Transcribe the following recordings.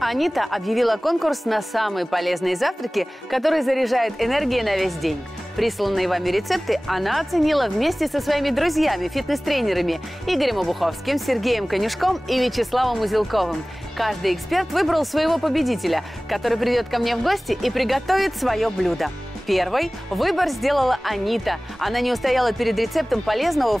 Анита объявила конкурс на самые полезные завтраки, которые заряжают энергией на весь день. Присланные вами рецепты она оценила вместе со своими друзьями, фитнес-тренерами Игорем Обуховским, Сергеем Конюшком и Вячеславом Узелковым. Каждый эксперт выбрал своего победителя, который придет ко мне в гости и приготовит свое блюдо. Первой выбор сделала Анита. Она не устояла перед рецептом полезного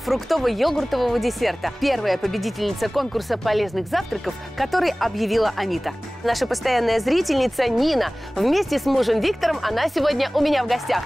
фруктово-йогуртового десерта. Первая победительница конкурса полезных завтраков, который объявила Анита. Наша постоянная зрительница Нина. Вместе с мужем Виктором она сегодня у меня в гостях.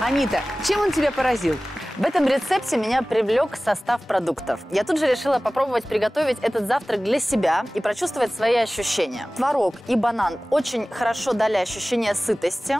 Анита, чем он тебя поразил? В этом рецепте меня привлек состав продуктов. Я тут же решила попробовать приготовить этот завтрак для себя и прочувствовать свои ощущения. Творог и банан очень хорошо дали ощущение сытости,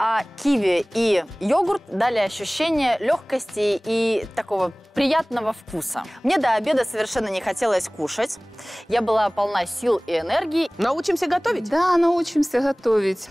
а киви и йогурт дали ощущение легкости и такого приятного вкуса. Мне до обеда совершенно не хотелось кушать. Я была полна сил и энергии. Научимся готовить? Да, научимся готовить.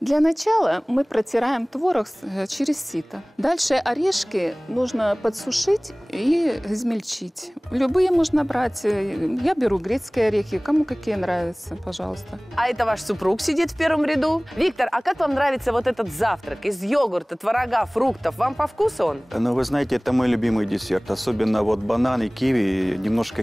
Для начала мы протираем творог э, через сито. Дальше орешки нужно подсушить и измельчить. Любые можно брать. Э, я беру грецкие орехи, кому какие нравятся, пожалуйста. А это ваш супруг сидит в первом ряду. Виктор, а как вам нравится вот этот завтрак из йогурта, творога, фруктов? Вам по вкусу он? Ну, вы знаете, это мой любимый десерт. Особенно вот бананы, киви, немножко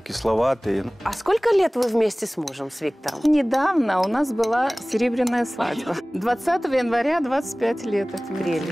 кисловатые. А сколько лет вы вместе с мужем, с Виктором? Недавно у нас была серебряная свадьба. 20 января 25 лет. Прелесть.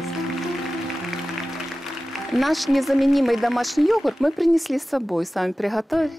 Наш незаменимый домашний йогурт мы принесли с собой, сами приготовили.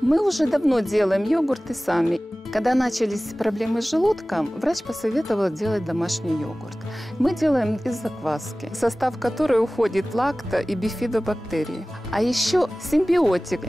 Мы уже давно делаем йогурты сами. Когда начались проблемы с желудком, врач посоветовал делать домашний йогурт. Мы делаем из закваски, в состав которой уходит лакто и бифидобактерии. А еще симбиотики.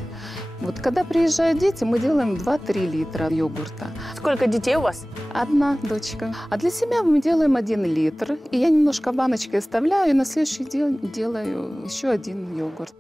Вот когда приезжают дети, мы делаем 2-3 литра йогурта. Сколько детей у вас? Одна дочка. А для себя мы делаем 1 литр. И я немножко баночкой оставляю, и на следующий день делаю еще один йогурт.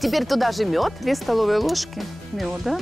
Теперь туда же мед. 2 столовые ложки меда,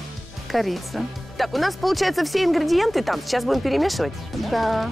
корица. Так, у нас, получается, все ингредиенты там. Сейчас будем перемешивать. Да.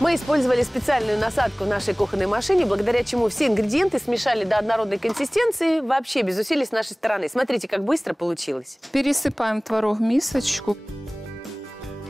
Мы использовали специальную насадку в нашей кухонной машине, благодаря чему все ингредиенты смешали до однородной консистенции, вообще без усилий с нашей стороны. Смотрите, как быстро получилось. Пересыпаем творог в мисочку.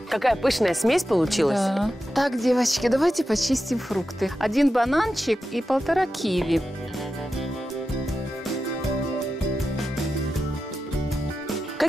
Какая пышная смесь получилась. Да. Так, девочки, давайте почистим фрукты. Один бананчик и полтора киви.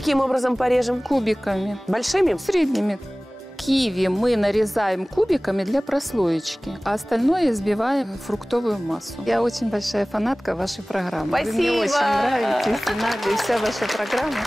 Каким образом порежем? Кубиками. Большими? Средними. Киви мы нарезаем кубиками для прослоечки, а остальное избиваем в фруктовую массу. Я очень большая фанатка вашей программы. Вы мне Спасибо! очень нравитесь, и Надя, и вся ваша программа.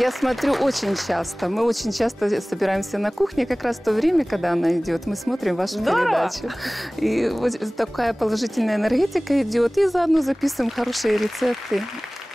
Я смотрю очень часто. Мы очень часто собираемся на кухне, как раз в то время, когда она идет. Мы смотрим вашу Здорово! передачу. И вот такая положительная энергетика идет. И заодно записываем хорошие рецепты.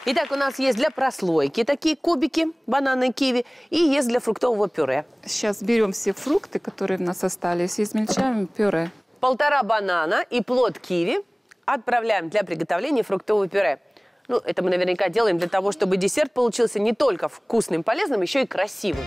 Итак, у нас есть для прослойки такие кубики, бананы, киви, и есть для фруктового пюре. Сейчас берем все фрукты, которые у нас остались, и измельчаем пюре. Полтора банана и плод киви отправляем для приготовления фруктового пюре. Ну, это мы наверняка делаем для того, чтобы десерт получился не только вкусным, полезным, еще и красивым.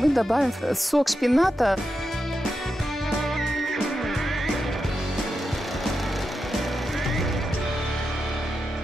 Мы добавим сок шпината.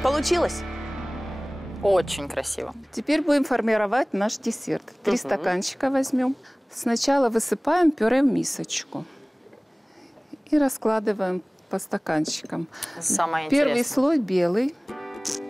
Получилось? Очень красиво. Теперь будем формировать наш десерт. Три Мгм. стаканчика возьмем. Сначала высыпаем пюре в мисочку и раскладываем по стаканчикам. Самое Первый интересное. слой белый.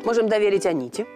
Можем доверить Аните.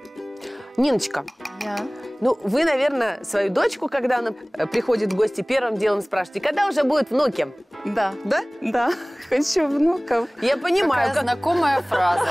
Ниночка, Я. ну вы, наверное, свою дочку, когда она э, приходит в гости, первым делом спрашиваете, когда уже будут внуки? Да, Да? да, хочу внуков. Я понимаю, Какая как, знакомая фраза.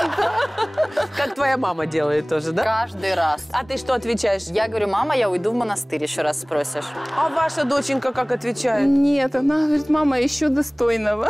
как твоя мама делает тоже, да? Каждый раз. А ты что отвечаешь? Я говорю, мама, я уйду в монастырь, еще раз спросишь. А ваша доченька как отвечает? Нет, она говорит, мама, еще достойного.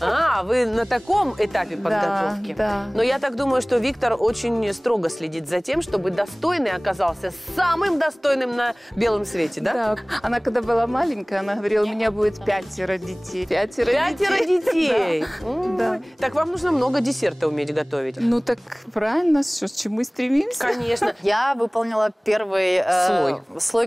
А, вы на таком этапе Да, подготовки? да. Но я так думаю, что Виктор очень строго следит за тем, чтобы достойный оказался самым достойным на белом свете, да? Да. Она когда была маленькая, она говорила, у меня будет пятеро детей. Пятеро, Пятеро детей. Да. Так вам нужно много десерта уметь готовить. Ну так правильно, что, к чему и стремимся. Конечно. Я выполнила первый э, Слой. слой,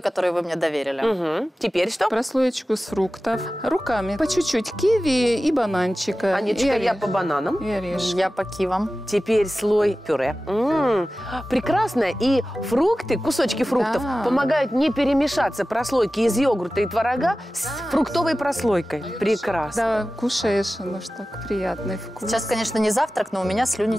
который вы мне доверили. Теперь что? Прослоечку с фруктов. Руками. По чуть-чуть киви и бананчика. Анечка, и я по бананам. И орешки. Я по кивам. Теперь слой пюре. М, Прекрасно. И фрукты, кусочки фруктов, Да. помогают не перемешаться прослойки из йогурта и творога с фруктовой прослойкой. Прекрасно. Да, кушаешь, оно ж так приятный вкус. Сейчас, конечно, не завтрак, но у меня слюни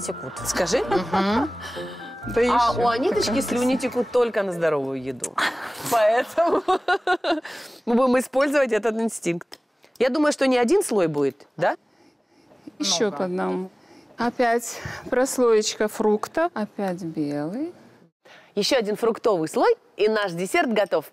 текут. Скажи. Да А еще у Аниточки слюни текут только на здоровую еду. Поэтому мы будем использовать этот инстинкт. Я думаю, что не один слой будет, да? Еще Много. по одному. Опять прослоечка фруктов. Опять белый. Еще один фруктовый слой, и наш десерт готов.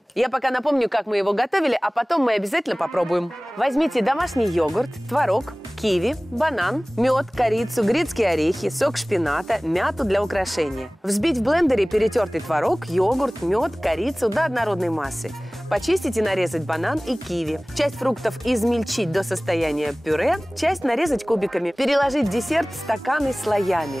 Я пока напомню, как мы его готовили, а потом мы обязательно попробуем. Возьмите домашний йогурт, творог, киви, банан, мед, корицу, грецкие орехи, сок шпината, мяту для украшения. Взбить в блендере перетертый творог, йогурт, мед, корицу до однородной массы. Почистить и нарезать банан и киви. Часть фруктов измельчить до состояния пюре, часть нарезать кубиками. Переложить десерт в стаканы слоями.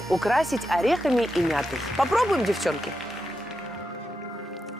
Украсить орехами и мятой. Попробуем, девчонки?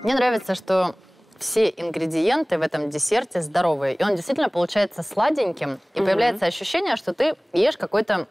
Мне нравится, что все ингредиенты в этом десерте здоровые. И он действительно получается сладеньким. И появляется ощущение, что ты ешь какой-то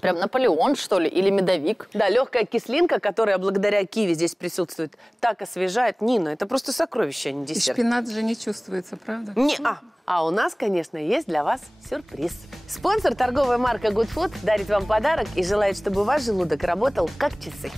прям Наполеон, что ли, или медовик. Да, легкая кислинка, которая благодаря киви здесь присутствует, так освежает. Нина, это просто сокровище, а не И десерт. шпинат же не чувствуется, правда? Не, а. А у нас, конечно, есть для вас сюрприз. Спонсор торговая марка Good Food дарит вам подарок и желает, чтобы ваш желудок работал как часы.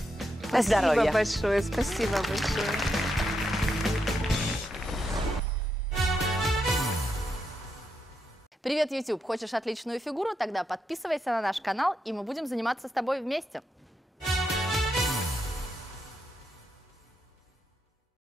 На Спасибо здоровье. большое, спасибо большое. Привет, YouTube! Хочешь отличную фигуру? Тогда подписывайся на наш канал, и мы будем заниматься с тобой вместе.